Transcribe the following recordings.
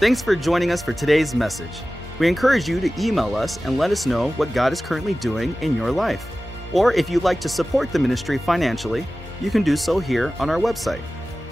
Thanks for joining us for today's message. We encourage you to email us and let us know what God is currently doing in your life. Or if you'd like to support the ministry financially, you can do so here on our website.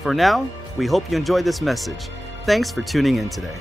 For now, we hope you enjoy this message. Thanks for tuning in today.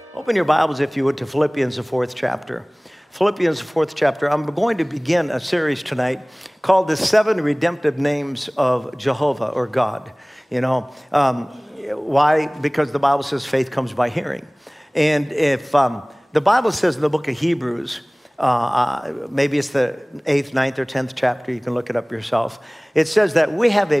Open your Bibles, if you would, to Philippians, the fourth chapter. Philippians, the fourth chapter. I'm going to begin a series tonight called The Seven Redemptive Names of Jehovah or God. You know, um, why? Because the Bible says faith comes by hearing. And if um, the Bible says in the book of Hebrews, uh, uh, maybe it's the eighth, ninth, or tenth chapter, you can look it up yourself. It says that we have a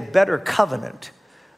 better covenant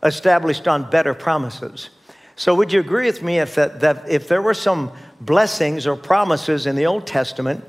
established on better promises. So, would you agree with me if, that, that if there were some blessings or promises in the Old Testament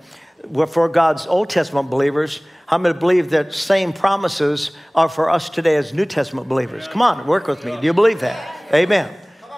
for God's Old Testament believers, how many believe that same promises are for us today as New Testament believers? Come on, work with me. Do you believe that? Amen.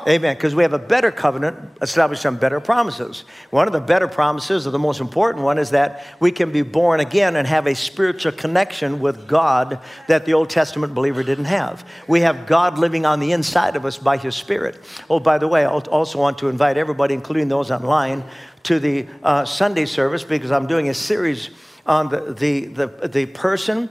Amen. Because we have a better covenant established on better promises. One of the better promises, or the most important one, is that we can be born again and have a spiritual connection with God that the Old Testament believer didn't have. We have God living on the inside of us by His Spirit. Oh, by the way, I also want to invite everybody, including those online, to the uh, Sunday service because I'm doing a series on the, the, the, the person,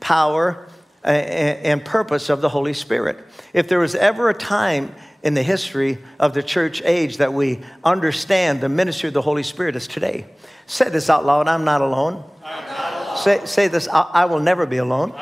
power, and purpose of the Holy Spirit. If there was ever a time in the history of the church age that we understand the ministry of the Holy Spirit is today. Say this out loud I'm not alone. Not alone. Say, say this I, I, will never be alone.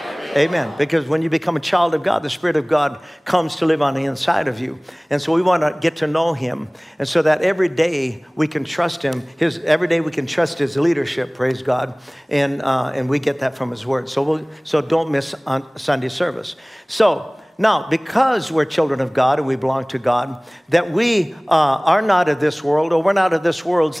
Amen. Because when you become a child of God, the Spirit of God comes to live on the inside of you. And so we want to get to know Him. And so that every day we can trust Him. His, every day we can trust His leadership, praise God. And, uh, and we get that from His Word. So, we'll, so don't miss on Sunday service. So, now, because we're children of God and we belong to God, that we uh, are not of this world or we're not of this world's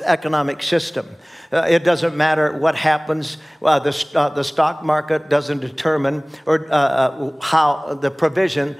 economic system. Uh, it doesn't matter what happens. Uh, the, uh, the stock market doesn't determine or uh, uh, how the provision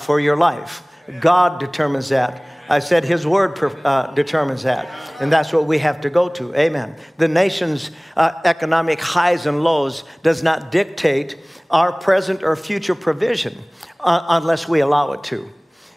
for your life. God determines that. I said his word uh, determines that. And that's what we have to go to. Amen. The nation's uh, economic highs and lows does not dictate our present or future provision uh, unless we allow it to.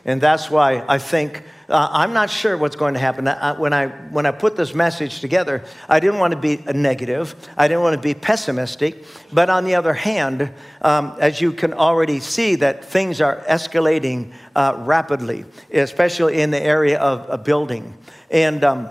And that's why I think uh, I'm not sure what's going to happen. I, when, I, when I put this message together, I didn't want to be negative, I didn't want to be pessimistic. But on the other hand, um, as you can already see, that things are escalating uh, rapidly, especially in the area of, of building. And um,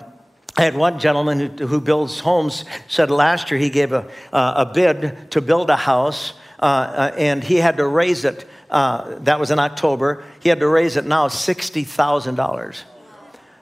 I had one gentleman who, who, builds homes said last year he gave a, uh, a bid to build a house, uh, uh, and he had to raise it uh, that was in October. He had to raise it now $60,000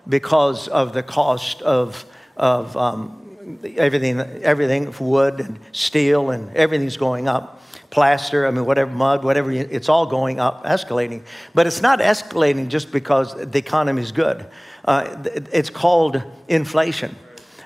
because of the cost of, of um, everything, everything, wood and steel and everything's going up. Plaster, I mean, whatever, mud, whatever, it's all going up, escalating. But it's not escalating just because the economy is good. Uh, it's called inflation.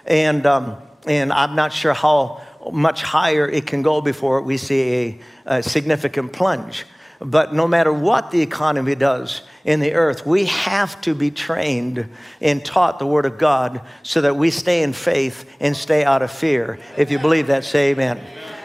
And, um, and I'm not sure how much higher it can go before we see a, a significant plunge. But no matter what the economy does in the earth, we have to be trained and taught the Word of God so that we stay in faith and stay out of fear. If you believe that, say amen.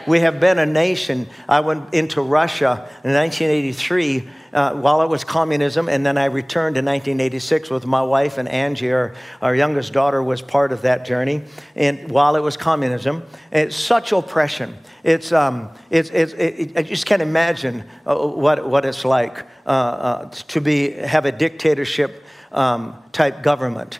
We have been a nation. I went into Russia in 1983 uh, while it was communism, and then I returned in 1986 with my wife and Angie, our, our youngest daughter, was part of that journey. And while it was communism, it's such oppression. It's, um, it's, it's it, I just can't imagine uh, what, what it's like uh, uh, to be, have a dictatorship um, type government.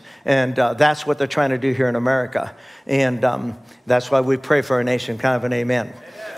And uh, that's what they're trying to do here in America. And um, that's why we pray for our nation, kind of an amen.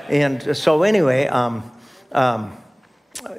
And so, anyway, um, um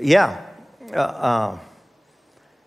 yeah. Uh, uh,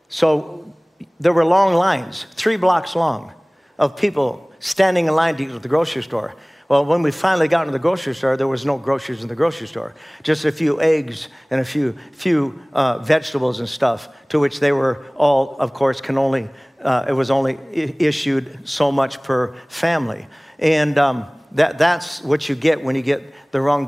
so there were long lines, three blocks long, of people standing in line to go to the grocery store. Well, when we finally got into the grocery store, there was no groceries in the grocery store. Just a few eggs and a few, few uh, vegetables and stuff, to which they were all, of course, can only, uh, it was only issued so much per family. And um, that, that's what you get when you get the wrong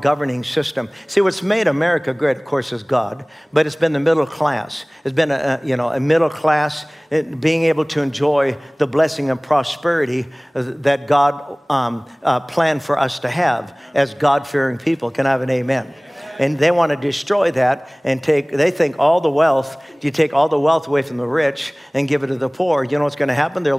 governing system. See, what's made America great, of course, is God, but it's been the middle class. It's been a, you know, a middle class being able to enjoy the blessing and prosperity that God um, uh, planned for us to have as God fearing people. Can I have an amen? And they want to destroy that and take, they think all the wealth, you take all the wealth away from the rich and give it to the poor. You know what's going to happen? There'll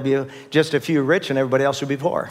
be just a few rich and everybody else will be poor.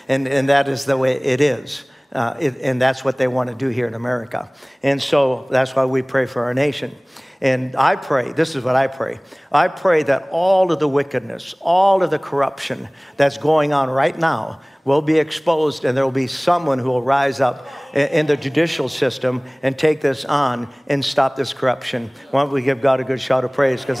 And, and that is the way it is. Uh, it, and that's what they want to do here in America. And so that's why we pray for our nation. And I pray, this is what I pray. I pray that all of the wickedness, all of the corruption that's going on right now will be exposed, and there will be someone who will rise up in the judicial system and take this on and stop this corruption. Why don't we give God a good shout of praise? Because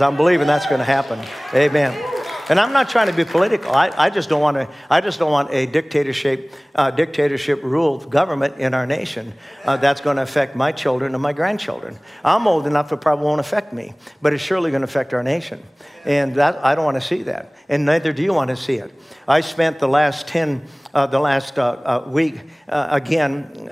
I'm believing that's going to happen. Amen. And I'm not trying to be political. I, I just don't want to. I just don't want a dictatorship, uh, dictatorship ruled government in our nation uh, that's going to affect my children and my grandchildren. I'm old enough; it probably won't affect me, but it's surely going to affect our nation. And that, I don't want to see that, and neither do you want to see it. I spent the last ten, uh, the last uh, uh, week uh, again,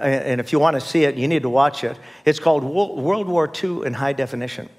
and if you want to see it, you need to watch it. It's called World War II in high definition.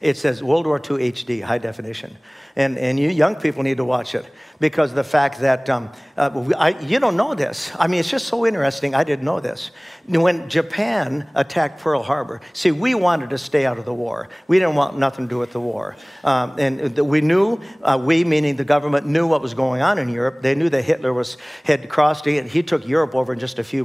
It says World War II HD, high definition and, and you young people need to watch it because the fact that um, uh, I, you don't know this. I mean, it's just so interesting. I didn't know this. When Japan attacked Pearl Harbor, see, we wanted to stay out of the war. We didn't want nothing to do with the war. Um, and we knew, uh, we meaning the government, knew what was going on in Europe. They knew that Hitler was, had crossed, and he took Europe over in just a few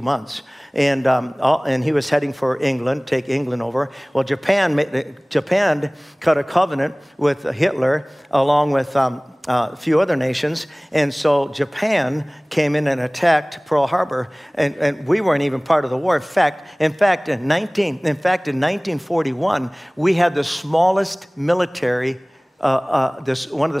months. And, um, all, and he was heading for England, take England over. Well, Japan, Japan cut a covenant with Hitler along with um, uh, a few other nations. And so Japan came in and attacked Pearl Harbor, and, and we weren't even part of the war. In fact, in fact, in 19, in fact, in 1941, we had the smallest military. Uh, uh, this, one of the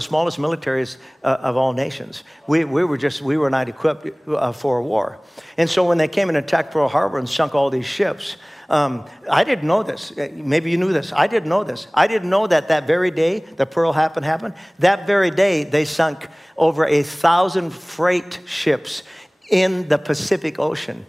smallest militaries uh, of all nations. We, we were just, we were not equipped uh, for a war. And so when they came and attacked Pearl Harbor and sunk all these ships, um, I didn't know this. Uh, maybe you knew this. I didn't know this. I didn't know that that very day the Pearl happened happened. That very day they sunk over a thousand freight ships in the Pacific Ocean.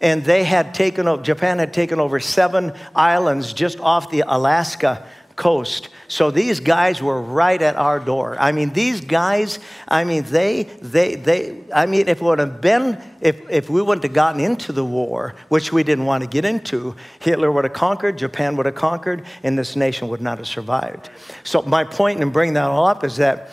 And they had taken, over, Japan had taken over seven islands just off the Alaska coast. So these guys were right at our door. I mean, these guys, I mean, they, they, they, I mean, if it would have been, if, if we wouldn't have gotten into the war, which we didn't want to get into, Hitler would have conquered, Japan would have conquered, and this nation would not have survived. So my point in bringing that all up is that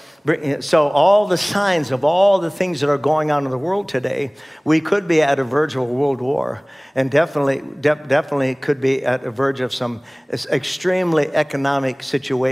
eh, so, all the signs of all the things that are going on in the world today, we could be at a verge of a world war, and definitely, de- definitely could be at a verge of some eh, extremely economic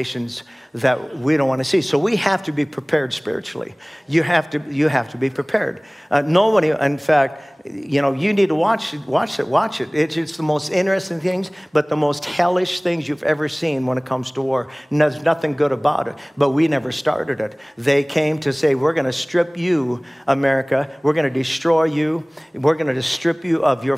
situations that we don't want to see. So we have to be prepared spiritually. You have to, you have to be prepared. Uh, nobody, in fact, you know, you need to watch, watch it, watch it. It's, it's the most interesting things, but the most hellish things you've ever seen when it comes to war. And there's nothing good about it, but we never started it. They came to say, we're going to strip you, America. We're going to destroy you. We're going to strip you of your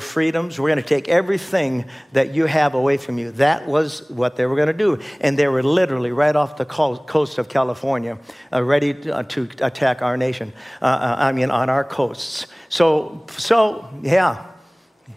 freedoms. We're going to take everything that you have away from you. That was what they were going to do. And they were literally right off the coast of California, uh, ready to, uh, to, attack our nation. Uh, uh I mean, on our coasts. So, so yeah,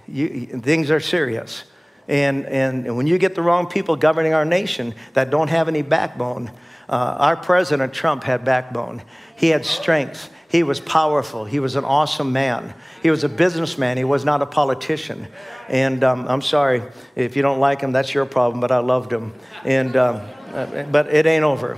you, things are serious. And, and when you get the wrong people governing our nation that don't have any backbone, uh, our President Trump had backbone. He had strength. He was powerful. He was an awesome man. He was a businessman. He was not a politician. And um, I'm sorry if you don't like him, that's your problem, but I loved him. And, um, Uh, but it ain't over.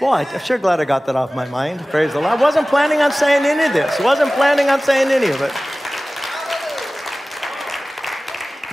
Boy, I'm sure glad I got that off my mind. Praise the Lord. I wasn't planning on saying any of this. Wasn't planning on saying any of it.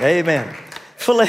Amen.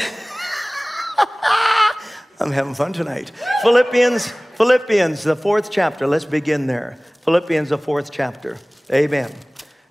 I'm having fun tonight. Philippians, Philippians, the fourth chapter. Let's begin there. Philippians, the fourth chapter. Amen.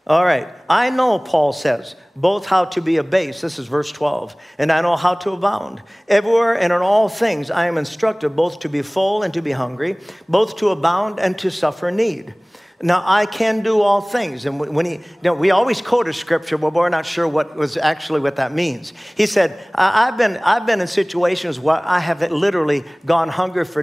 All right. I know, Paul says, both how to be abased, this is verse 12, and I know how to abound. Everywhere and in all things I am instructed both to be full and to be hungry, both to abound and to suffer need. Now I can do all things. And when he, you know, we always quote a scripture, but we're not sure what was actually what that means. He said, I've been, I've been in situations where I have literally gone hungry for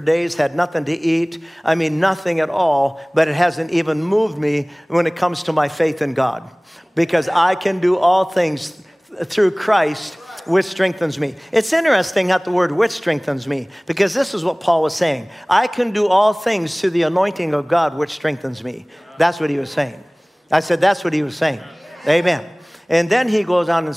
days, had nothing to eat. I mean, nothing at all, but it hasn't even moved me when it comes to my faith in God. Because I can do all things through Christ which strengthens me. It's interesting that the word which strengthens me, because this is what Paul was saying. I can do all things through the anointing of God, which strengthens me. That's what he was saying. I said, that's what he was saying. Amen. And then he goes on and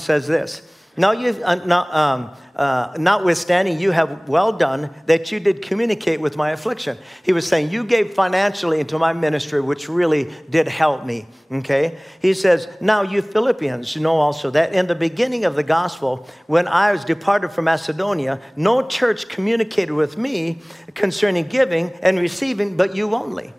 says this. Now you, uh, not, um, uh, notwithstanding, you have well done that you did communicate with my affliction. He was saying, You gave financially into my ministry, which really did help me. Okay? He says, Now you Philippians you know also that in the beginning of the gospel, when I was departed from Macedonia, no church communicated with me concerning giving and receiving, but you only.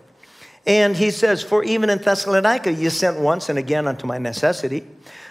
And he says, For even in Thessalonica you sent once and again unto my necessity.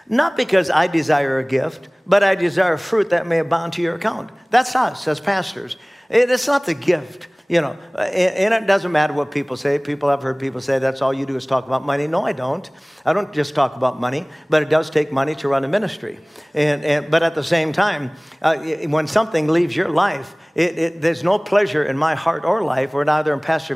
Not because I desire a gift, but I desire fruit that may abound to your account. That's us as pastors. It's not the gift, you know. And it doesn't matter what people say. People, I've heard people say that's all you do is talk about money. No, I don't. I don't just talk about money, but it does take money to run a ministry. And, and but at the same time, uh, when something leaves your life, it, it, there's no pleasure in my heart or life, or neither in Pastor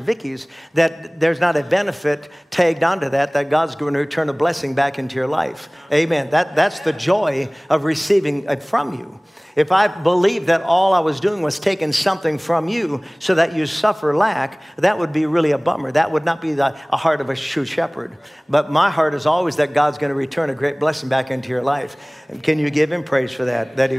Vicky's, that there's not a benefit tagged onto that, that God's going to return a blessing back into your life. Amen. That, that's the joy of receiving it from you. If I believed that all I was doing was taking something from you so that you suffer lack, that would be really a bummer. That would not be the a heart of a true shepherd. But my heart is always that God's going to return a great blessing back into your life. And can you give him praise for that? That he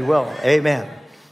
will. Amen.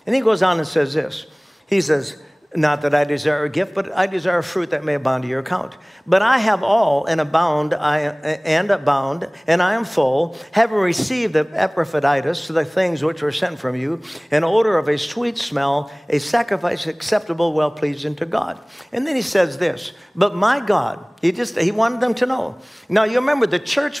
And he goes on and says this he says, Not that I desire a gift, but I desire a fruit that may abound to your account. But I have all and abound, I, and abound, and I am full, having received the Epaphroditus, the things which were sent from you, an odor of a sweet smell, a sacrifice acceptable, well pleasing to God. And then he says this, But my God, he just, he wanted them to know. Now you remember the church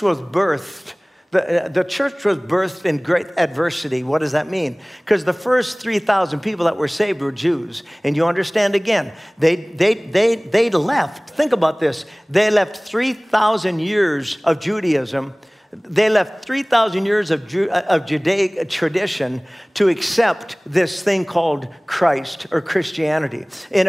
was birthed the, uh, the church was birthed in great adversity. What does that mean? Because the first 3,000 people that were saved were Jews. And you understand again, they, they, they, they left. Think about this. They left 3,000 years of Judaism. They left 3,000 years of, Ju- uh, of Judaic tradition to accept this thing called Christ or Christianity. And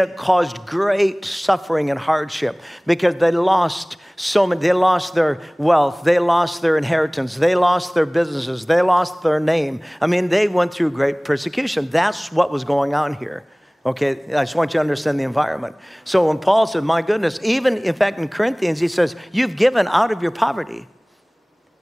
it caused great suffering and hardship because they lost so many, they lost their wealth, they lost their inheritance, they lost their businesses, they lost their name. I mean, they went through great persecution. That's what was going on here. Okay, I just want you to understand the environment. So when Paul said, My goodness, even in fact in Corinthians, he says, You've given out of your poverty.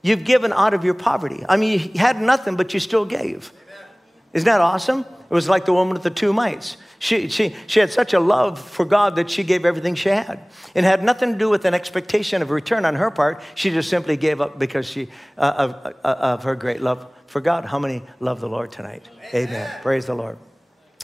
You've given out of your poverty. I mean, you had nothing, but you still gave. Isn't that awesome? It was like the woman with the two mites. She, she, she had such a love for God that she gave everything she had. It had nothing to do with an expectation of return on her part. She just simply gave up because she, uh, of, uh, of her great love for God. How many love the Lord tonight? Amen. Amen. Praise the Lord.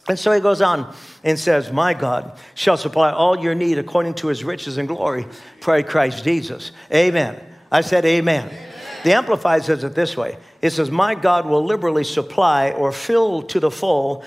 And so he goes on and says, My God shall supply all your need according to his riches and glory, pray Christ Jesus. Amen. I said, Amen. amen. The Amplified says it this way it says, My God will liberally supply or fill to the full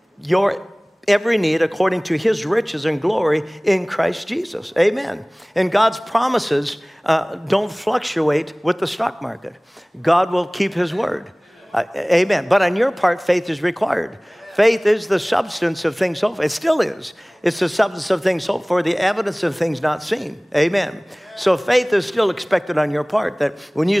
your every need according to his riches and glory in Christ Jesus. Amen. And God's promises uh, don't fluctuate with the stock market, God will keep his word. Uh, amen. But on your part, faith is required. Faith is the substance of things hoped. It still is. It's the substance of things hoped for, the evidence of things not seen. Amen. So faith is still expected on your part that when you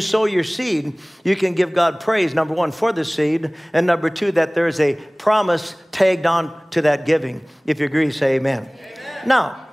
sow your seed, you can give God praise, number one, for the seed, and number two, that there's a promise tagged on to that giving. If you agree, say amen. amen. Now,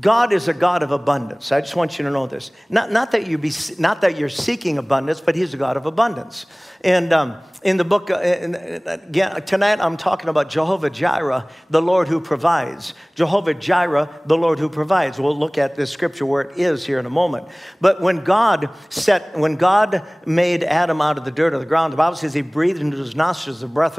God is a God of abundance. I just want you to know this. Not, not, that, you be, not that you're seeking abundance, but He's a God of abundance. And um, in the book, uh, again, tonight I'm talking about Jehovah Jireh, the Lord who provides. Jehovah Jireh, the Lord who provides. We'll look at this scripture where it is here in a moment. But when God set, when God made Adam out of the dirt of the ground, the Bible says He breathed into his nostrils the breath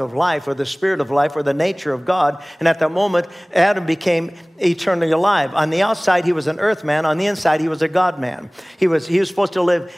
of life, or the spirit of life, or the nature of God. And at that moment, Adam became eternally alive. On the outside, he was an earth man. On the inside, he was a God man. He was, he was supposed to live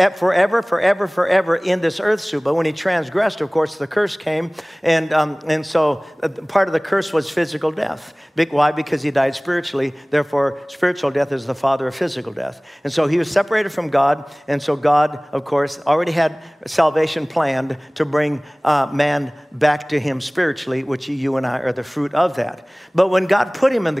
forever, forever, forever in this earth suit. But when he transgressed, of course, the curse came. And, um, and so uh, part of the curse was physical death. Why? Because he died spiritually. Therefore, spiritual death is the father of physical death. And so he was separated from God. And so God, of course, already had salvation planned to bring uh, man back to him spiritually, which you and I are the fruit of that. But when God put him in the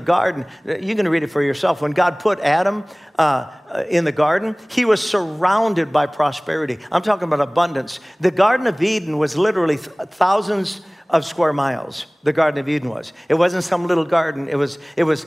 garden, uh, you can read for yourself. When God put Adam uh, in the garden, he was surrounded by prosperity. I'm talking about abundance. The Garden of Eden was literally thousands of square miles the garden of eden was. It wasn't some little garden. It was it was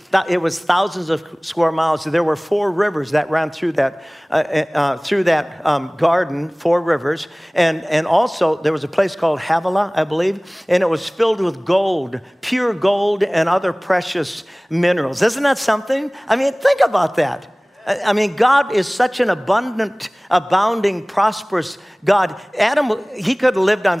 it was thousands of square miles. There were four rivers that ran through that uh, uh, through that um, garden four rivers. And and also there was a place called havilah i believe and it was filled with gold pure gold and other precious minerals. Isn't that something? I mean think about that. I mean, God is such an abundant, abounding, prosperous God. Adam, he could have lived on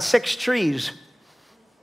six trees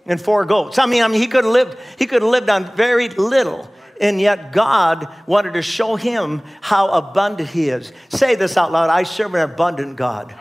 and four goats. I mean, I mean, he could have lived, he could have lived on very little. And yet God wanted to show him how abundant he is. Say this out loud. I serve an abundant God.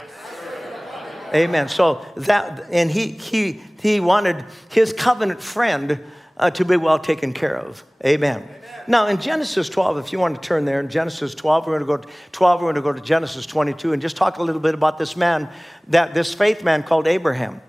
Amen. So that, and he, he, he wanted his covenant friend uh, to be well taken care of. Amen. Now, in Genesis 12, if you want to turn there, in Genesis 12, we're going to go to 12, we're going to go to Genesis 22 and just talk a little bit about this man, that this faith man called Abraham.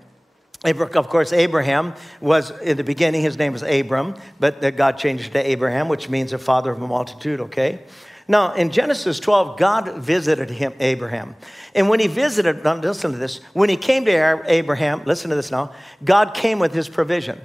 Of course, Abraham was in the beginning, his name was Abram, but God changed it to Abraham, which means a father of a multitude, okay? Now, in Genesis 12, God visited him, Abraham. And when he visited, now listen to this, when he came to Abraham, listen to this now, God came with his provision.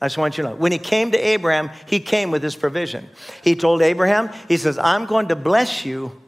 I just want you to know. When he came to Abraham, he came with his provision. He told Abraham, he says, I'm going to bless you.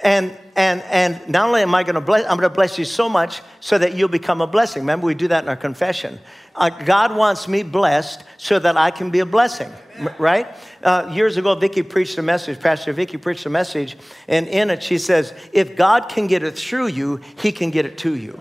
And, and, and not only am I going to bless, I'm going to bless you so much so that you'll become a blessing. Remember, we do that in our confession. Uh, God wants me blessed so that I can be a blessing, right? Uh, years ago, Vicki preached a message, Pastor Vicki preached a message, and in it she says, if God can get it through you, he can get it to you.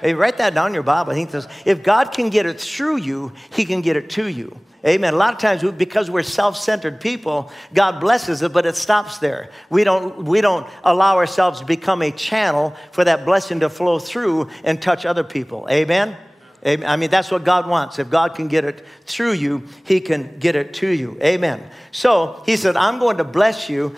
Hey, write that down in your Bible. I think this, if God can get it through you, He can get it to you. Amen. A lot of times, because we're self-centered people, God blesses it, but it stops there. We don't, we don't allow ourselves to become a channel for that blessing to flow through and touch other people. Amen. Amen. I mean, that's what God wants. If God can get it through you, He can get it to you. Amen. So He said, I'm going to bless you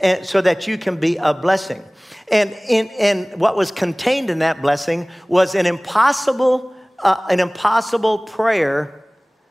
and, so that you can be a blessing. And, in, and what was contained in that blessing was an impossible, uh, an impossible prayer,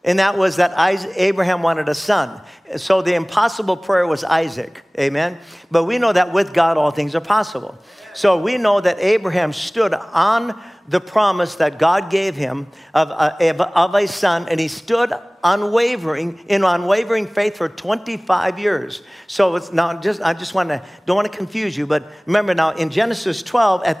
and that was that Isaac, Abraham wanted a son. So the impossible prayer was Isaac. Amen. But we know that with God, all things are possible. So we know that Abraham stood on the promise that God gave him of, uh, of a son, and he stood unwavering, in unwavering faith for 25 years. So it's now just, I just want to, don't want to confuse you, but remember now in Genesis 12, at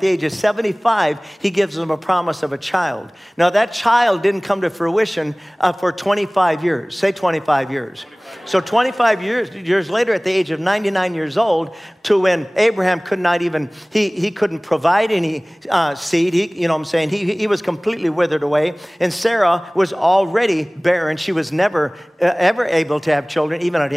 the age of 75, he gives them a promise of a child. Now that child didn't come to fruition uh, for 25 years. Say 25 years. So 25 years, years later, at the age of 99 years old, to when Abraham could not even, he, he couldn't provide any uh, seed. He, you know what I'm saying? He, he was completely withered away. And Sarah was already barren. She was never, uh, ever able to have children, even at a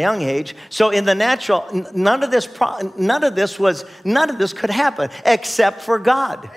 young age. So in the natural, none of this, pro- none of this was, none of this could happen except for God.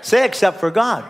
Say except for God.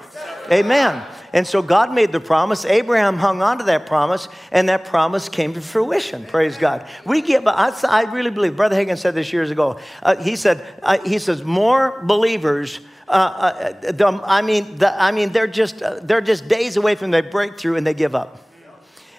Amen. And so God made the promise. Abraham hung on to that promise, and that promise came to fruition. Praise God. We get, I, I really believe, Brother Hagin said this years ago. Uh, he said, uh, he says, more believers. Uh, uh the, I mean, the, I mean, they're just uh, they're just days away from their breakthrough, and they give up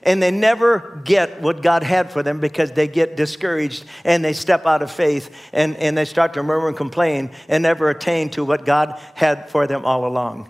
and they never get what God had for them because they get discouraged and they step out of faith and, and they start to murmur and complain and never attain to what God had for them all along.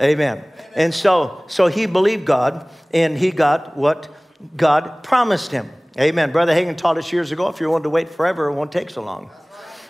Amen. And so, so he believed God and he got what God promised him. Amen. Brother Hagin taught us years ago if you're willing to wait forever, it won't take so long.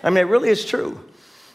I mean, it really is true.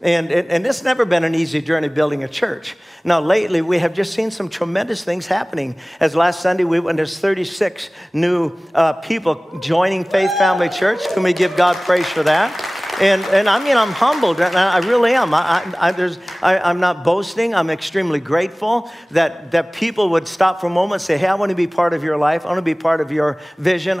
And, and, and it's never been an easy journey building a church. Now, lately, we have just seen some tremendous things happening. As last Sunday, we went, there's 36 new uh, people joining Faith Family Church. Can we give God praise for that? And, and I mean, I'm humbled. I really am. I, I, there's, I, am not boasting. I'm extremely grateful that, that people would stop for a moment and say, Hey, I want to be part of your life. I want to be part of your vision.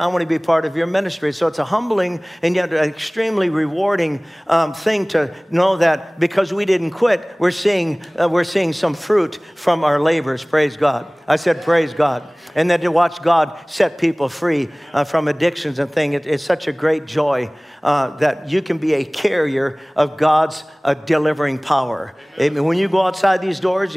I want to be part of your ministry. So it's a humbling and yet extremely rewarding um, thing to know that because we didn't quit, we're seeing, uh, we're seeing some fruit from our labors. Praise God. I said, Praise God. And then to watch God set people free uh, from addictions and things, it, it's such a great joy uh, that you can be a carrier of God's uh, delivering power. Amen. When you go outside these doors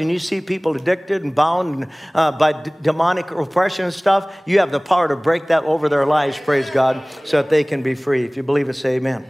and you see people addicted and bound uh, by d- demonic oppression and stuff, you have the power to break that over their lives, praise God, so that they can be free. If you believe it, say amen.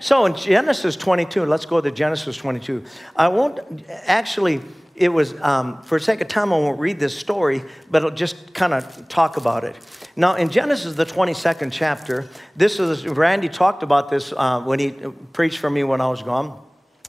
So in Genesis 22, let's go to Genesis 22. I won't actually it was, um, for sake of time, I won't read this story, but I'll just kind of talk about it. Now, in Genesis, the 22nd chapter, this is, Randy talked about this uh, when he preached for me when I was gone.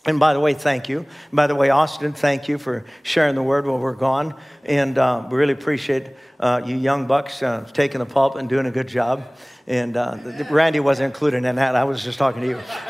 And by the way, thank you. By the way, Austin, thank you for sharing the word while we're gone. And uh, we really appreciate uh, you young bucks uh, taking the pulpit and doing a good job. And uh, Randy wasn't included in that. I was just talking to you.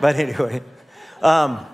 but anyway. Um,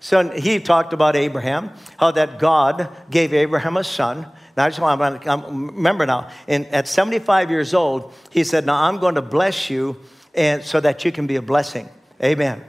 so he talked about Abraham, how that God gave Abraham a son. Now, I just want to remember now, in, at 75 years old, he said, Now I'm going to bless you and, so that you can be a blessing. Amen.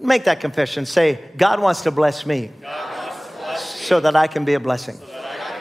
Make that confession. Say, God wants to bless me, so that I can be a blessing.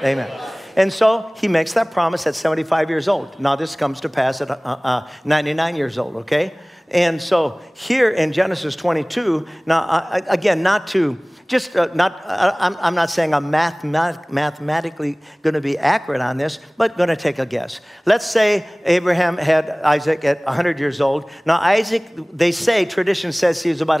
Amen. And so he makes that promise at 75 years old. Now, this comes to pass at uh, uh, 99 years old, okay? And so here in Genesis 22, now, I, again, not to just uh, not, I'm, I'm, not saying I'm math, math, mathematically going to be accurate on this, but going to take a guess. Let's say Abraham had Isaac at 100 years old. Now, Isaac, they say, tradition says he was about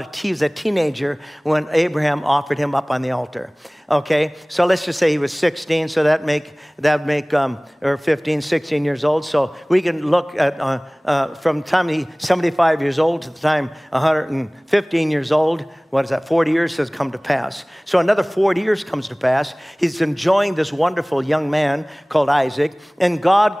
a, he was a teenager when Abraham offered him up on the altar. Okay, so let's just say he was 16, so that make that make um, or 15, 16 years old. So we can look at uh, uh, from time he 75 years old to the time 115 years old what is that, 40 years has come to pass. So another 40 years comes to pass. He's enjoying this wonderful young man called Isaac, and God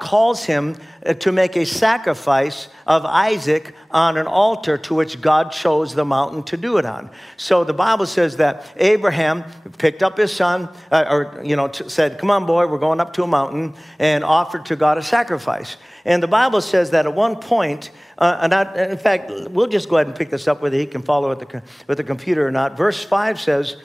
calls him uh, to make a sacrifice of Isaac on an altar to which God chose the mountain to do it on. So the Bible says that Abraham picked up his son, uh, or, you know, t- said, Come on, boy, we're going up to a mountain, and offered to God a sacrifice. And the Bible says that at one point, uh, and I, in fact, we'll just go ahead and pick this up whether he can follow with the, with the computer or not. Verse 5 says,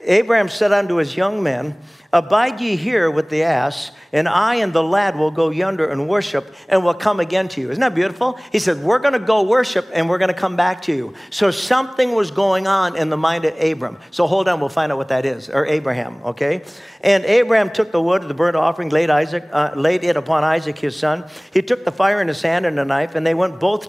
Abraham said unto his young men, Abide ye here with the ass, and I and the lad will go yonder and worship, and will come again to you. Isn't that beautiful? He said, We're going to go worship, and we're going to come back to you. So something was going on in the mind of Abram. So hold on, we'll find out what that is, or Abraham, okay? And Abraham took the wood of the burnt offering, laid, Isaac, uh, laid it upon Isaac his son. He took the fire in his hand and a knife, and they went both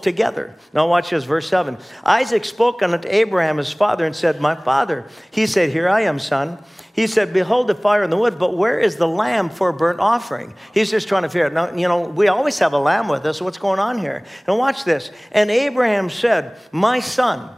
together. Now watch this, verse 7. Isaac spoke unto Abraham his father and said, My father. He said, Here I am, son. He said, Behold the fire in the wood, but where is the lamb for a burnt offering? He's just trying to figure out. Now, you know, we always have a lamb with us. What's going on here? And watch this. And Abraham said, My son,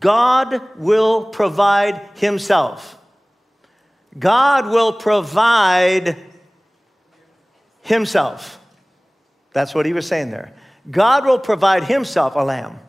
God will provide himself. God will provide himself. That's what he was saying there. God will provide himself a lamb.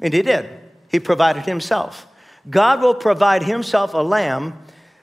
And he did. He provided himself. God will provide himself a lamb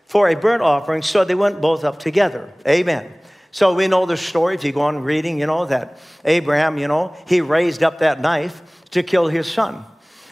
for a burnt offering, so they went both up together. Amen. So we know the story, if you go on reading, you know, that Abraham, you know, he raised up that knife to kill his son.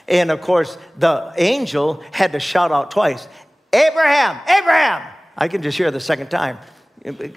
And of course, the angel had to shout out twice Abraham, Abraham! I can just hear the second time.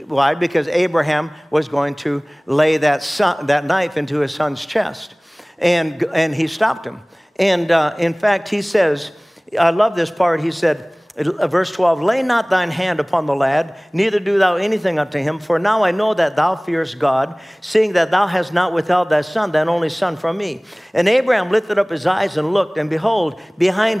Why? Because Abraham was going to lay that, son, that knife into his son's chest. And, and he stopped him. And uh, in fact, he says, I love this part. He said, Uh, verse 12 lay not thine hand upon the lad neither do thou anything unto him for now i know that thou fearest god seeing that thou hast not withheld thy son thine only son from me. And abraham lifted up his eyes and looked and behold behind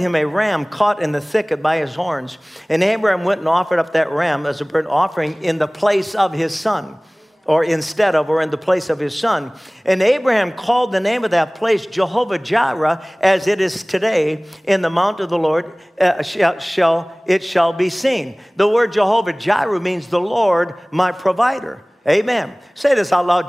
him a ram caught in the thicket by his horns. And abraham went and offered up that ram as a burnt offering in the place of his son or instead of, or in the place of his son. And Abraham called the name of that place Jehovah Jireh, as it is today in the mount of the Lord, uh, shall, shall, it shall be seen. The word Jehovah Jireh means the Lord, my provider. Amen. Say this out loud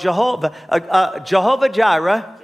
Jehovah, uh, uh, Jehovah, Jireh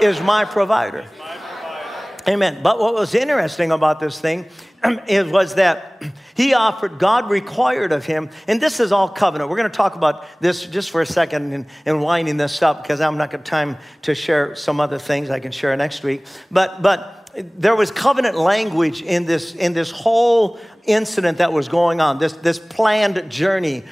is my provider. my provider. Amen. But what was interesting about this thing it was that he offered, God required of him, and this is all covenant. We're going to talk about this just for a second and, and winding this up because I'm not going to time to share some other things I can share next week. But, but there was covenant language in this, in this whole incident that was going on, this, this planned journey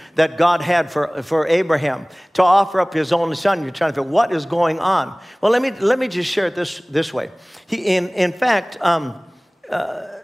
that God had for, for Abraham to offer up his only son. You're trying to figure what is going on. Well, let me, let me just share it this, this way. He, in, in fact, um, uh,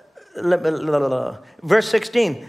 verse 16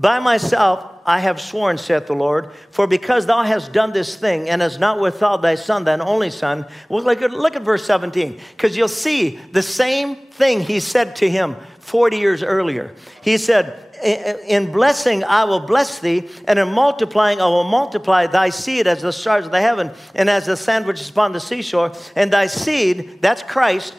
by myself i have sworn saith the lord for because thou hast done this thing and hast not withheld thy son thine only son. Well look at, look at verse 17 because you'll see the same thing he said to him 40 years earlier. He said, in blessing I will bless thee, and in multiplying I will multiply thy seed as the stars of the heaven and as the sand which is upon the seashore. And thy seed, that's Christ,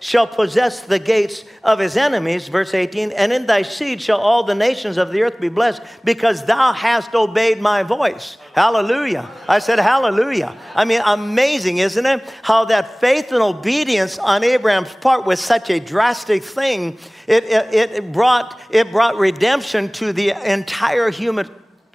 shall possess the gates of his enemies. Verse 18. And in thy seed shall all the nations of the earth be blessed, because thou hast obeyed my voice. Hallelujah. I said, Hallelujah. I mean, amazing, isn't it? How that faith and obedience on Abraham's part was such a drastic thing. It, it, it, brought, it brought redemption to the entire human,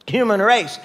human race.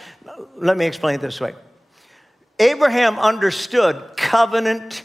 Let me explain it this way Abraham understood covenant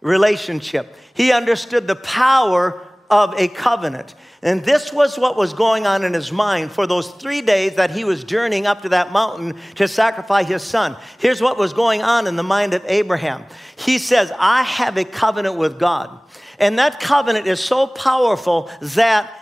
relationship, he understood the power of a covenant. And this was what was going on in his mind for those three days that he was journeying up to that mountain to sacrifice his son. Here's what was going on in the mind of Abraham. He says, I have a covenant with God. And that covenant is so powerful that,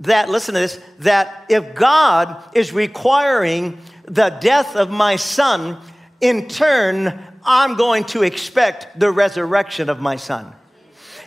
that listen to this, that if God is requiring the death of my son, in turn, I'm going to expect the resurrection of my son.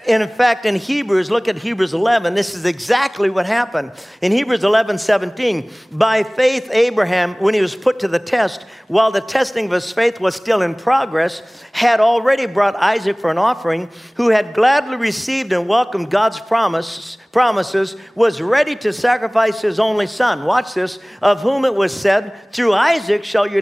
And in fact, in Hebrews, look at Hebrews 11, this is exactly what happened. In Hebrews 11, 17, by faith, Abraham, when he was put to the test, while the testing of his faith was still in progress, had already brought Isaac for an offering, who had gladly received and welcomed God's promise, promises, was ready to sacrifice his only son. Watch this, of whom it was said, Through Isaac shall your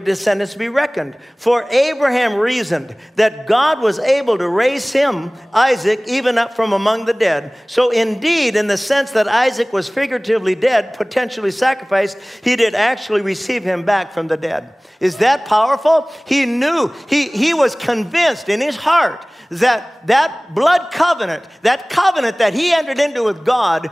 descendants be reckoned. For Abraham reasoned that God was able to raise him, Isaac, even up from among the dead. So, indeed, in the sense that Isaac was figuratively dead, potentially sacrificed, he did actually receive him back from the dead. Is that powerful? He knew, he, he was convinced in his heart that that blood covenant, that covenant that he entered into with God,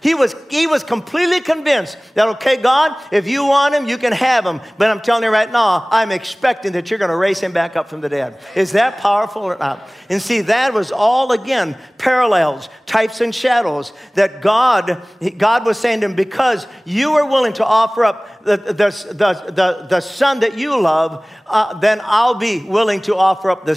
he was, he was completely convinced that, okay, God, if you want him, you can have him. But I'm telling you right now, I'm expecting that you're going to raise him back up from the dead. Is that powerful or not? And see, that was all again parallels, types and shadows that God, God was saying to him, because you are willing to offer up the, the, the, the, the son that you love, uh, then I'll be willing to offer up the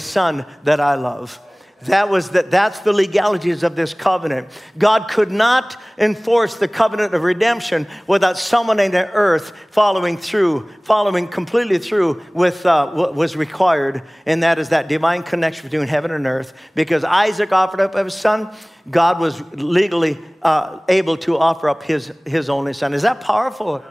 son that I love. That was the, that's the legalities of this covenant. God could not enforce the covenant of redemption without someone in the earth following through, following completely through with uh, what was required, and that is that divine connection between heaven and earth. Because Isaac offered up his son, God was legally uh, able to offer up his, his only son. Is that powerful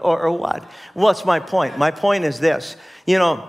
or, or what? What's my point? My point is this. You know,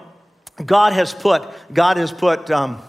God has put, God has put, um,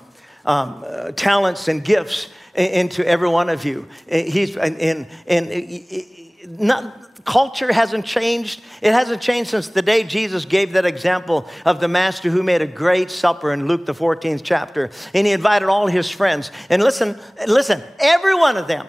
um, uh, talents and gifts into every one of you. He's, and, and, and not, culture hasn't changed. It hasn't changed since the day Jesus gave that example of the master who made a great supper in Luke, the 14th chapter. And he invited all his friends. And listen, listen, every one of them,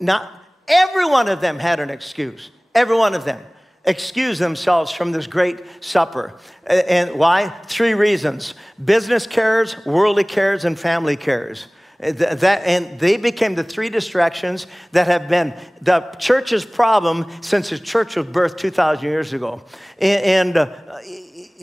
not every one of them had an excuse. Every one of them excuse themselves from this great supper. And why? Three reasons business cares, worldly cares, and family cares. That, and they became the three distractions that have been the church's problem since the church was birthed 2,000 years ago. And, and uh,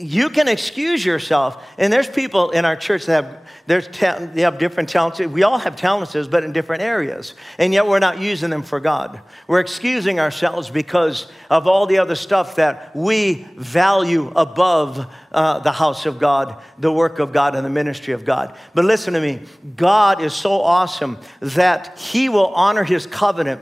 you can excuse yourself. And there's people in our church that have there's ta- they have different talents. We all have talents, but in different areas. And yet we're not using them for God. We're excusing ourselves because of all the other stuff that we value above uh, the house of God, the work of God, and the ministry of God. But listen to me God is so awesome that He will honor His covenant.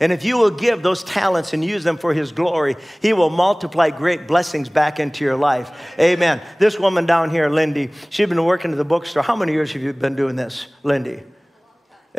And if you will give those talents and use them for His glory, He will multiply great blessings back into your life. Amen. This woman down here, Lindy, she's been working at the bookstore. How many years? have you been doing this, Lindy?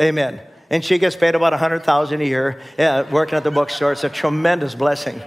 Amen. And she gets paid about 100000 a year uh, working at the bookstore. It's a tremendous blessing.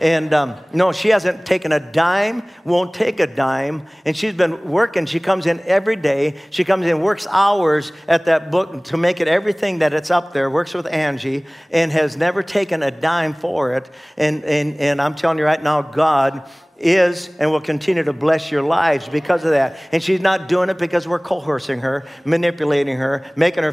And um, no, she hasn't taken a dime, won't take a dime. And she's been working. She comes in every day. She comes in, works hours at that book to make it everything that it's up there, works with Angie, and has never taken a dime for it. And, and, and I'm telling you right now, God is and will continue to bless your lives because of that. And she's not doing it because we're coercing her, manipulating her, making her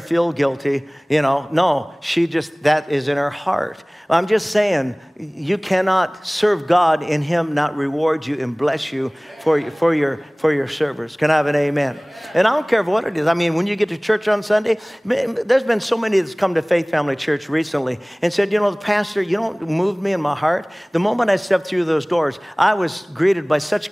feel guilty. You know, no, she just, that is in her heart. I'm just saying, you cannot serve God and Him not reward you and bless you for, for, your, for your service. Can I have an amen? And I don't care what it is. I mean, when you get to church on Sunday, there's been so many that's come to Faith Family Church recently and said, you know, the pastor, you don't move me in my heart. The moment I stepped through those doors, I was greeted by such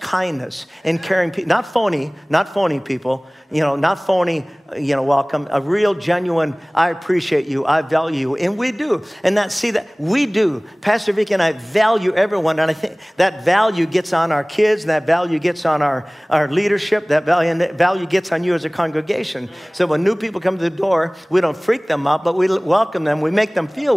kindness and caring people, not phony, not phony people, you know, not phony, uh, you know, welcome, a real, genuine, I appreciate you, I value you. And we do. And that, see, that we do. Pastor Vicky and I value everyone. And I think that value gets on our kids, and that value gets on our, our leadership, that value, gets on you as a congregation. So when new people come to the door, we don't freak them out, but we welcome them. We make them feel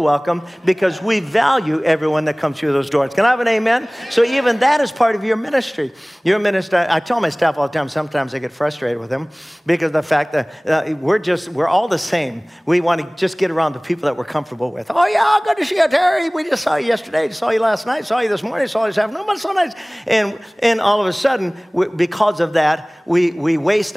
welcome because we value everyone that comes through those doors. Can I have an amen? So even that is part of your ministry. Your ministry, I tell my staff all the time, sometimes I get frustrated with them because of the fact that uh, we're just, we're all the same. We want to just get around the people that we're comfortable with. Oh, yeah, good to see you, Terry. We just saw you yesterday, saw you last night, saw you this morning, saw you this afternoon, but so nice. And, and all of a sudden, we, because of that, we, we waste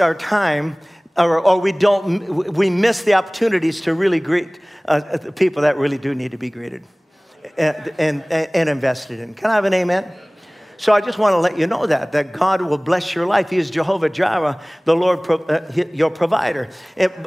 our time or, or, we don't we miss the opportunities to really greet uh, the people that really do need to be greeted and, and, and invested in can i have an amen so I just want to let you know that, that God will bless your life. He is Jehovah Jireh, the Lord, uh, your provider.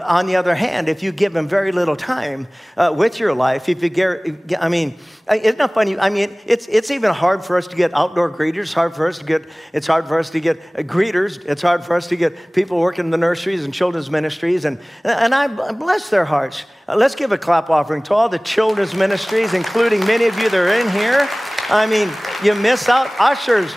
On the other hand, if you give him very little time uh, with your life, if you get, I mean, isn't that funny? I mean, it's, it's even hard for us to get outdoor greeters. It's hard for us to get, it's hard for us to get uh, greeters. It's hard for us to get people working in the nurseries and children's ministries. And, and I bless their hearts. Uh, let's give a clap offering to all the children's ministries, including many of you that are in here. I mean, you miss out. Ushers,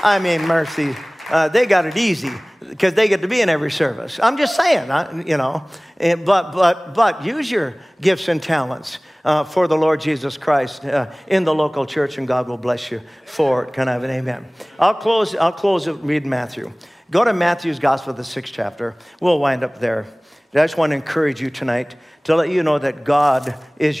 I mean, mercy, uh, they got it easy because they get to be in every service. I'm just saying, I, you know. But, but, but use your gifts and talents uh, for the Lord Jesus Christ uh, in the local church, and God will bless you for it. Can I have an amen? I'll close, I'll close read Matthew. Go to Matthew's Gospel, the sixth chapter. We'll wind up there. I just want to encourage you tonight to let you know that God is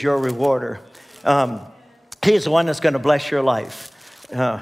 your rewarder. Um, He's the one that's going to bless your life. Uh,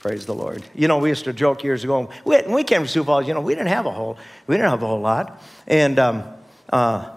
praise the Lord. You know, we used to joke years ago. We, we came to Sioux Falls, you know, we didn't have a whole, we didn't have a whole lot, and um, uh,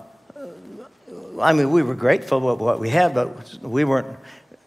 I mean, we were grateful for what we had, but we weren't.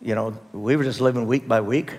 You know, we were just living week by week,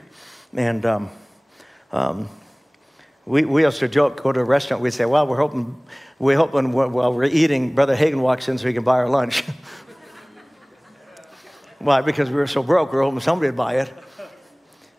and um, um, we, we used to joke, go to a restaurant, we'd say, well, we're hoping, we're hoping while we're eating, Brother Hagan walks in so he can buy our lunch. Why? Because we were so broke, we were hoping somebody would buy it.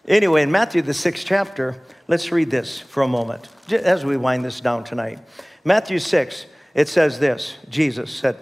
Anyway, in Matthew, the sixth chapter, let's read this for a moment as we wind this down tonight. Matthew 6, it says this Jesus said,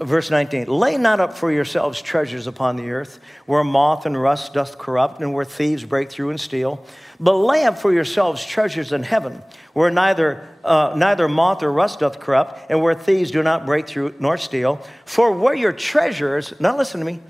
verse 19 lay not up for yourselves treasures upon the earth where moth and rust doth corrupt and where thieves break through and steal. But lay up for yourselves treasures in heaven where neither, uh, neither moth or rust doth corrupt and where thieves do not break through nor steal. For where your treasures now listen to me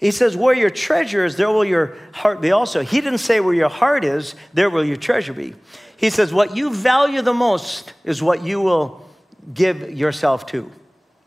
he says where your treasure is there will your heart be also. He didn't say where your heart is there will your treasure be. He says what you value the most is what you will give yourself to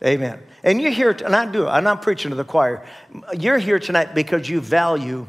amen and you're here, and I do, I'm not preaching to the choir. You're here tonight because you value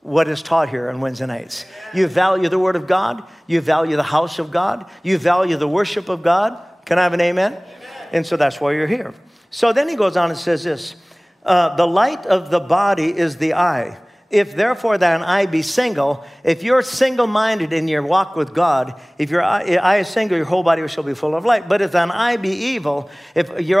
what is taught here on Wednesday nights. You value the Word of God, you value the house of God, you value the worship of God. Can I have an amen? amen. And so that's why you're here. So then he goes on and says this uh, The light of the body is the eye. If therefore thine eye be single, if you're single minded in your walk with God, if your eye is single, your whole body shall be full of light. But if thine eye be evil, if you're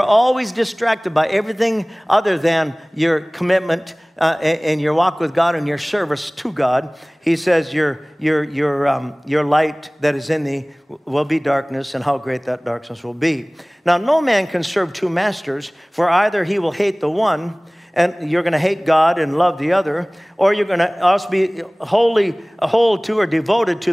always distracted by everything other than your commitment uh, and your walk with God and your service to God, he says, Your, your, your, um, your light that is in thee will be darkness, and how great that darkness will be. Now, no man can serve two masters, for either he will hate the one and you're going to hate God and love the other, or you're going to also be wholly whole to or devoted to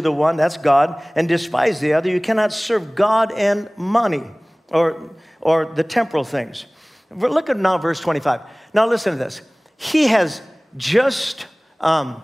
the one, that's God, and despise the other. You cannot serve God and money or, or the temporal things. Look at now verse 25. Now listen to this. He has just um,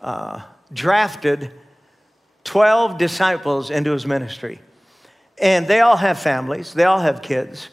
uh, drafted 12 disciples into his ministry. And they all have families, they all have kids.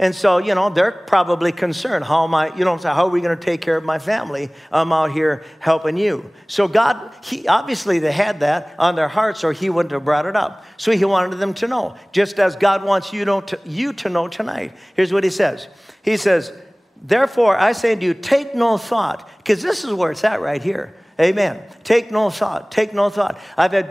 And so, you know, they're probably concerned. How am I, you know, how are we going to take care of my family? I'm out here helping you. So, God, he, obviously they had that on their hearts or he wouldn't have brought it up. So, he wanted them to know, just as God wants you to, you to know tonight. Here's what he says He says, Therefore, I say to you, take no thought, because this is where it's at right here. Amen. Take no thought. Take no thought. I've had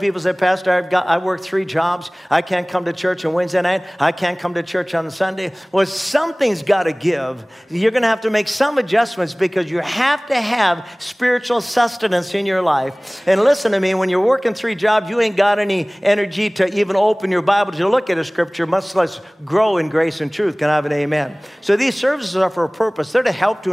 people say, Pastor, I've got, I work three jobs. I can't come to church on Wednesday night. I can't come to church on Sunday. Well, something's got to give. You're going to have to make some adjustments because you have to have spiritual sustenance in your life. And listen to me, when you're working three jobs, you ain't got any energy to even open your Bible to look at a scripture, much less grow in grace and truth. Can I have an amen? So these services are for a purpose. They're to help to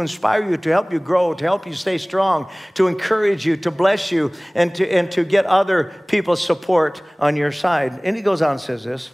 inspire you, to help you grow, to help you stay strong, to encourage you, to bless you, and to, and to get other people's support on your side. And he goes on and says this.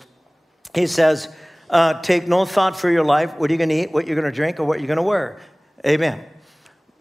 He says, uh, Take no thought for your life, what are you going to eat, what you're going to drink, or what you're going to wear. Amen.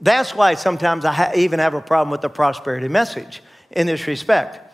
That's why sometimes I ha- even have a problem with the prosperity message in this respect.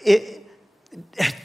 It,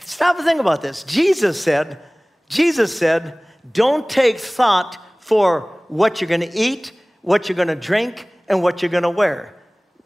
stop and think about this. Jesus said, Jesus said, don't take thought for what you're going to eat, what you're going to drink, and what you're going to wear.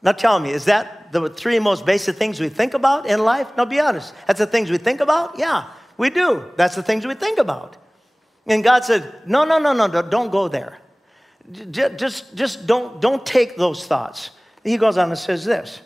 Now tell me, is that the three most basic things we think about in life? Now be honest. That's the things we think about? Yeah, we do. That's the things we think about. And God said, no, no, no, no, don't go there. Just, just don't, don't take those thoughts. He goes on and says this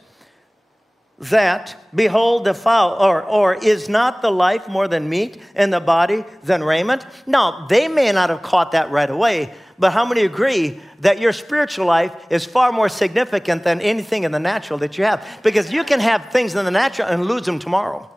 that behold the fowl or, or is not the life more than meat and the body than raiment now they may not have caught that right away but how many agree that your spiritual life is far more significant than anything in the natural that you have? Because you can have things in the natural and lose them tomorrow.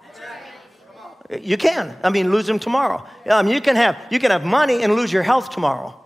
You can. I mean, lose them tomorrow. Mean, you can have you can have money and lose your health tomorrow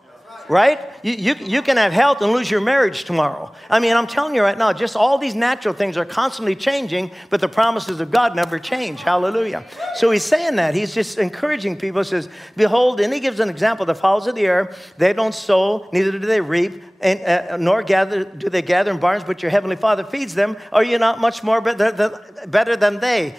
right? You, you, you can have health and lose your marriage tomorrow. I mean, I'm telling you right now, just all these natural things are constantly changing, but the promises of God never change. Hallelujah. So he's saying that. He's just encouraging people. He says, Behold, and he gives an example the fowls of the air, they don't sow, neither do they reap, and, uh, nor gather, do they gather in barns, but your heavenly Father feeds them. Are you not much more better, better than they?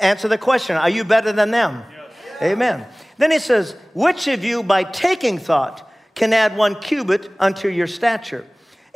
Answer the question Are you better than them? Yes. Amen. Then he says, Which of you, by taking thought, can add one cubit unto your stature.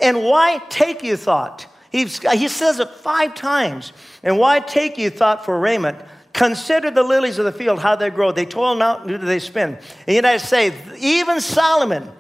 And why take you thought? He, he says it five times. And why take you thought for raiment? Consider the lilies of the field, how they grow. They toil not, do they spin. And yet I say, even Solomon,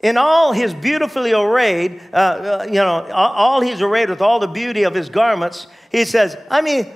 in all his beautifully arrayed, uh, uh, you know, all he's arrayed with all the beauty of his garments, he says, I mean,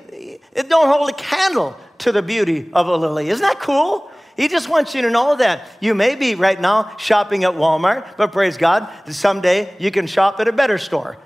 it don't hold a candle to the beauty of a lily. Isn't that cool? He just wants you to know that you may be right now shopping at Walmart, but praise God, someday you can shop at a better store.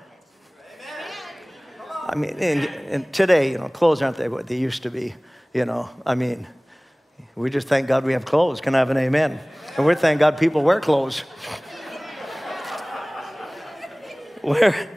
I mean, and, and today, you know, clothes aren't they what they used to be. You know, I mean, we just thank God we have clothes. Can I have an amen? And we're thank God people wear clothes. Where,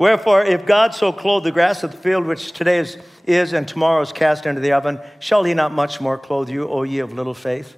wherefore, if God so clothe the grass of the field, which today is is and tomorrow is cast into the oven, shall he not much more clothe you, O ye of little faith?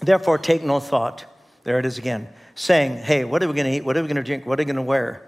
Therefore, take no thought. There it is again, saying, Hey, what are we going to eat? What are we going to drink? What are we going to wear?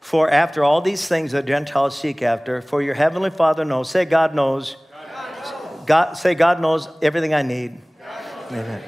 For after all these things that Gentiles seek after, for your heavenly Father knows. Say, God knows. God, knows. God say, God knows everything I need. Amen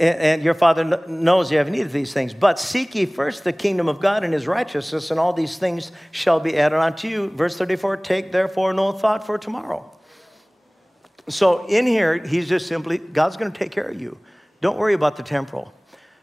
and your Father knows you have need of these things. But seek ye first the kingdom of God and his righteousness, and all these things shall be added unto you. Verse 34 Take therefore no thought for tomorrow. So in here, he's just simply, God's going to take care of you. Don't worry about the temporal.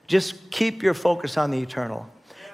Just keep your focus on the eternal.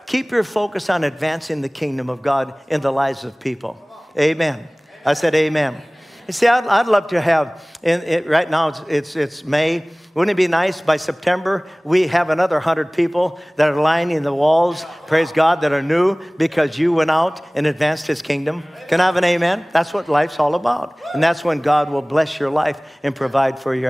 Keep your focus on advancing the kingdom of God in the lives of people. Amen. I said, Amen. You see, I'd, I'd love to have, in, it, right now it's, it's, it's May. Wouldn't it be nice by September we have another 100 people that are lining the walls, praise God, that are new because you went out and advanced his kingdom? Can I have an amen? That's what life's all about. And that's when God will bless your life and provide for your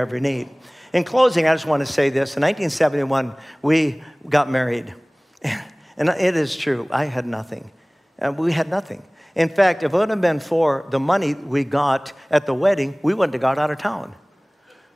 every need. In closing, I just want to say this. In 1971, we got married. And it is true, I had nothing. And we had nothing. In fact, if it would have been for the money we got at the wedding, we wouldn't have got out of town.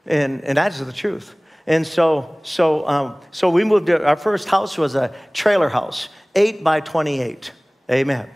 And, and that's the truth. And so, so, um, so we moved to, our first house was a trailer house, 8 by 28. Amen.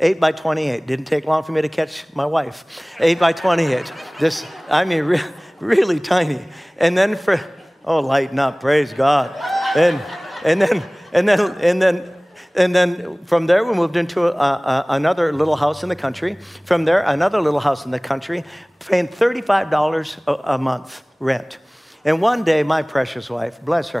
8 by 28. Didn't take long for me to catch my wife. 8 by 28. This, I mean, re- really tiny. And then for, oh, lighten up, praise God. And, and then, and then, and then, and then from there, we moved into a, a, another little house in the country. From there, another little house in the country, paying $35 a, a month rent. And one day, my precious wife, bless her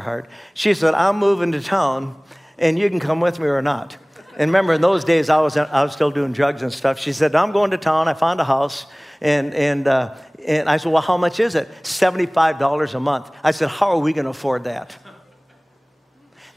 heart, she said, I'm moving to town and you can come with me or not. And remember, in those days, I was, I was still doing drugs and stuff. She said, I'm going to town. I found a house. And, and, uh, and I said, Well, how much is it? $75 a month. I said, How are we going to afford that?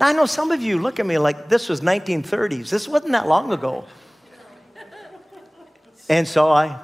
Now, I know some of you look at me like this was 1930s. This wasn't that long ago. And so I,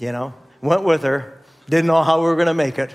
you know, went with her. Didn't know how we were going to make it.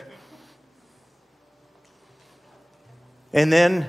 And then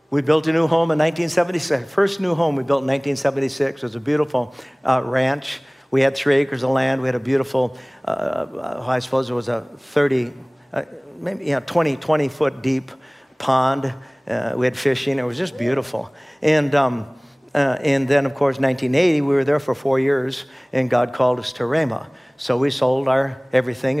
we built a new home in 1976. First new home we built in 1976 it was a beautiful uh, ranch. We had three acres of land. We had a beautiful, uh, uh, I suppose it was a 30, uh, maybe yeah, 20, 20 foot deep pond. Uh, we had fishing. It was just beautiful. And, um, uh, and then, of course, 1980, we were there for four years, and God called us to Rhema. So we sold our everything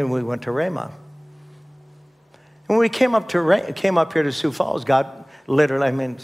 and we went to Rhema. And when we came up, to, came up here to Sioux Falls, God literally, I mean,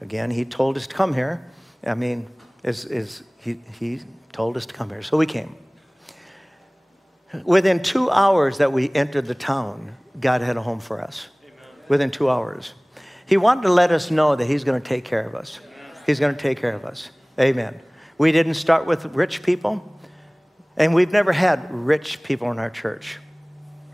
again, He told us to come here. I mean, is, is, he, he told us to come here. So we came. Within two hours that we entered the town, God had a home for us. Amen. Within two hours. He wanted to let us know that He's going to take care of us. He's going to take care of us. Amen. We didn't start with rich people, and we've never had rich people in our church.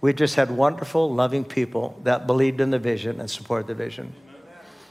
We just had wonderful, loving people that believed in the vision and supported the vision.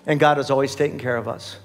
And God has always taken care of us.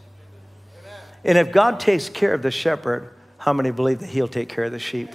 And if God takes care of the shepherd, how many believe that he'll take care of the sheep?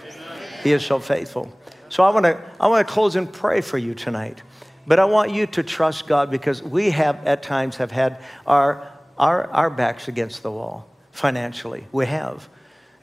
He is so faithful. So I want to I want to close and pray for you tonight. But I want you to trust God because we have at times have had our our, our backs against the wall financially. We have.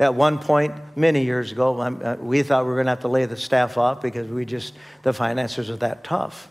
At one point, many years ago, uh, we thought we were going to have to lay the staff off because we just, the finances are that tough.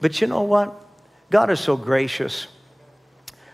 But you know what? God is so gracious.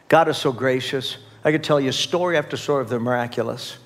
God is so gracious. I could tell you story after story of the miraculous.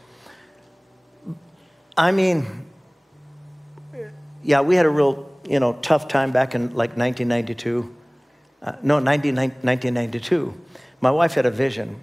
I mean, yeah, we had a real, you know, tough time back in like 1992. Uh, no, 19, 1992. My wife had a vision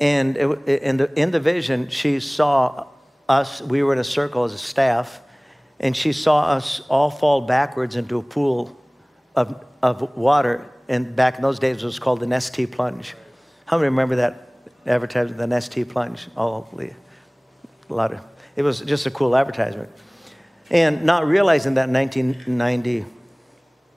and it, in, the, in the vision, she saw us, we were in a circle as a staff, and she saw us all fall backwards into a pool of, of water. And back in those days, it was called a Nestea plunge. How many remember that advertisement, the Nestea plunge? Oh, a lot of, it was just a cool advertisement. And not realizing that in 1990,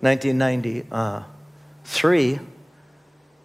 1993,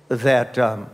that um,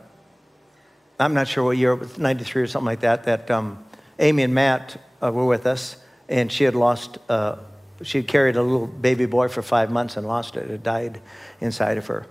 I'm not sure what year, it was, 93 or something like that, that um, Amy and Matt uh, were with us, and she had lost, uh, she had carried a little baby boy for five months and lost it. It died inside of her.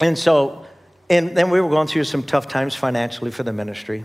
And so, and then we were going through some tough times financially for the ministry.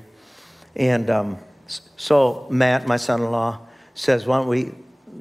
And um, so Matt, my son in law, says, Why don't we,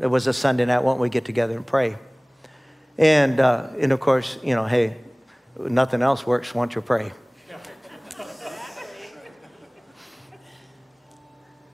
it was a Sunday night, why don't we get together and pray? And, uh, and of course, you know, hey, nothing else works, why don't you pray?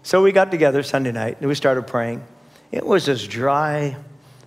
So we got together Sunday night and we started praying. It was as dry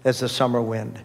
as the summer wind.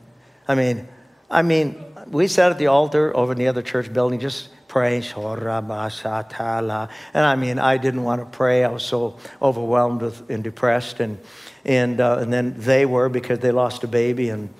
I mean, I mean, we sat at the altar over in the other church building just praying. And I mean, I didn't want to pray. I was so overwhelmed with, and depressed. And, and, uh, and then they were because they lost a baby. And,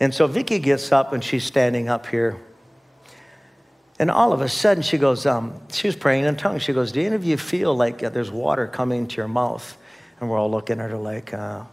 and so Vicky gets up and she's standing up here and all of a sudden, she goes, um, she was praying in tongues. She goes, Do any of you feel like uh, there's water coming to your mouth? And we're all looking at her like, uh,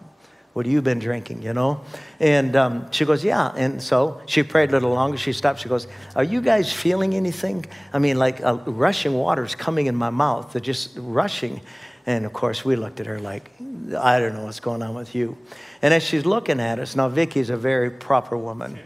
What have you been drinking, you know? And um, she goes, Yeah. And so she prayed a little longer. She stopped. She goes, Are you guys feeling anything? I mean, like uh, rushing water is coming in my mouth. They're just rushing. And of course, we looked at her like, I don't know what's going on with you. And as she's looking at us, now Vicky's a very proper woman.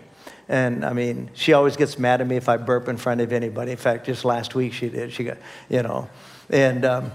And I mean, she always gets mad at me if I burp in front of anybody. In fact, just last week she did. She got, you know, and, um,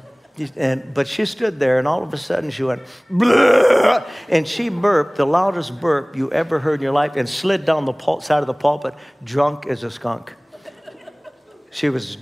and but she stood there, and all of a sudden she went, Bleh! and she burped the loudest burp you ever heard in your life, and slid down the pul- side of the pulpit, drunk as a skunk. She was,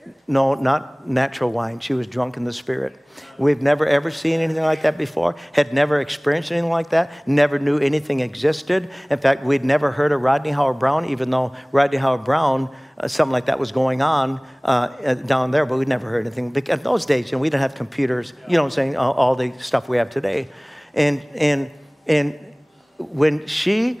no, not natural wine. She was drunk in the spirit. We've never ever seen anything like that before, had never experienced anything like that, never knew anything existed. In fact, we'd never heard of Rodney Howard-Browne, even though Rodney Howard-Browne, uh, something like that was going on uh, uh down there, but we'd never heard anything. At those days, you know, we didn't have computers, you know what I'm saying, all, all the stuff we have today. And, and, and when she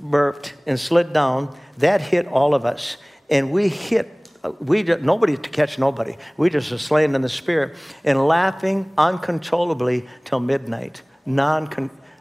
burped and slid down, that hit all of us. And we hit Uh, we nobody to catch nobody. We just were slain in the spirit and laughing uncontrollably till midnight, non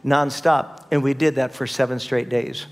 nonstop. And we did that for seven straight days.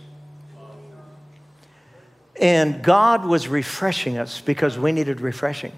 And God was refreshing us because we needed refreshing.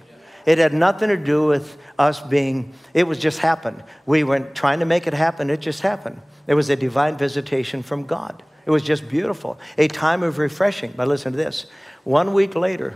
It had nothing to do with us being, it was just happened. We weren't trying to make it happen, it just happened. It was a divine visitation from God. It was just beautiful. A time of refreshing. But listen to this. One week later,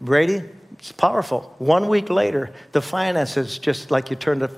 Brady, it's powerful. One week later, the finances just like you turned a,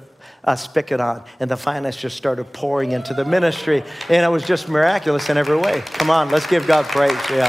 a spigot on, and the finances just started pouring into the ministry, and it was just miraculous in every way. Come on, let's give God praise. Yeah.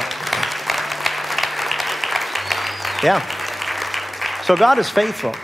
Yeah. So God is faithful,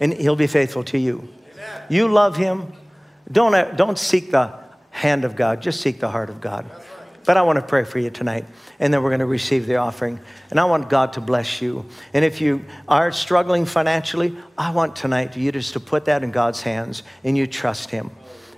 and He'll be faithful to you. You love Him. Don't, uh, don't seek the hand of God, just seek the heart of God. But I want to pray for you tonight, and then we're going to receive the offering. And I want God to bless you. And if you are struggling financially, I want tonight you just to put that in God's hands and you trust Him.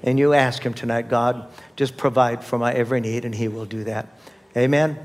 And you ask Him tonight, God, just provide for my every need, and He will do that. Amen.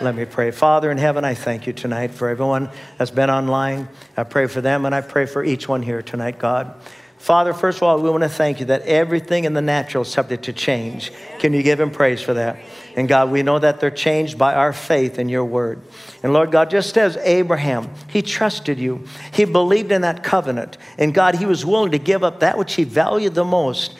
Let me pray. Father in heaven, I thank you tonight for everyone that's been online. I pray for them and I pray for each one here tonight, God. Father, first of all, we want to thank you that everything in the natural is subject to change. Can you give him praise for that? And God, we know that they're changed by our faith in your word. And Lord God, just as Abraham, he trusted you, he believed in that covenant. And God, he was willing to give up that which he valued the most.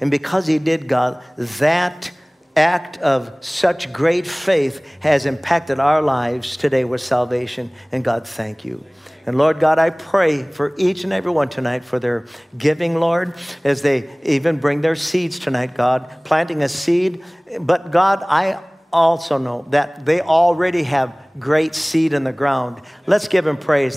And because he did, God, that act of such great faith has impacted our lives today with salvation. And God, thank you. And Lord God, I pray for each and every one tonight for their giving, Lord, as they even bring their seeds tonight, God, planting a seed. But God, I also know that they already have great seed in the ground. Let's give him praise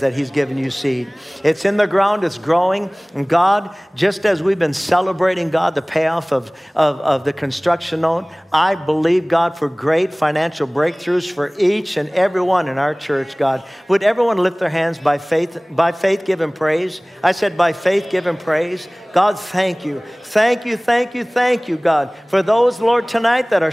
that he's given you seed. It's in the ground, it's growing. And God, just as we've been celebrating, God, the payoff of, of, of the construction loan, I believe, God, for great financial breakthroughs for each and every one in our church, God. Would everyone lift their hands by faith? By faith, give him praise. I said, by faith, give him praise. God, thank you. Thank you, thank you, thank you, God. For those, Lord, tonight that are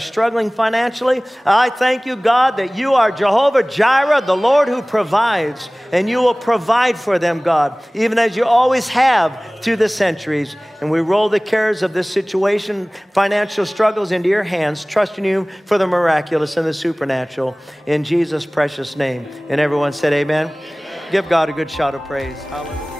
struggling financially, I thank you, God, that you are Jehovah Jehovah Jireh, the Lord who provides, and you will provide for them, God, even as you always have through the centuries. And we roll the cares of this situation, financial struggles, into your hands, trusting you for the miraculous and the supernatural. In Jesus' precious name. And everyone said, Amen. Amen. Give God a good shout of praise. Hallelujah.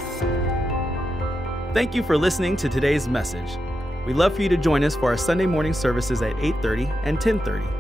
Thank you for listening to today's message. We'd love for you to join us for our Sunday morning services at 8:30 and 10:30.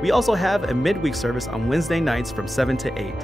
We also have a midweek service on Wednesday nights from 7 to 8.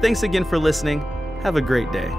Thanks again for listening. Have a great day.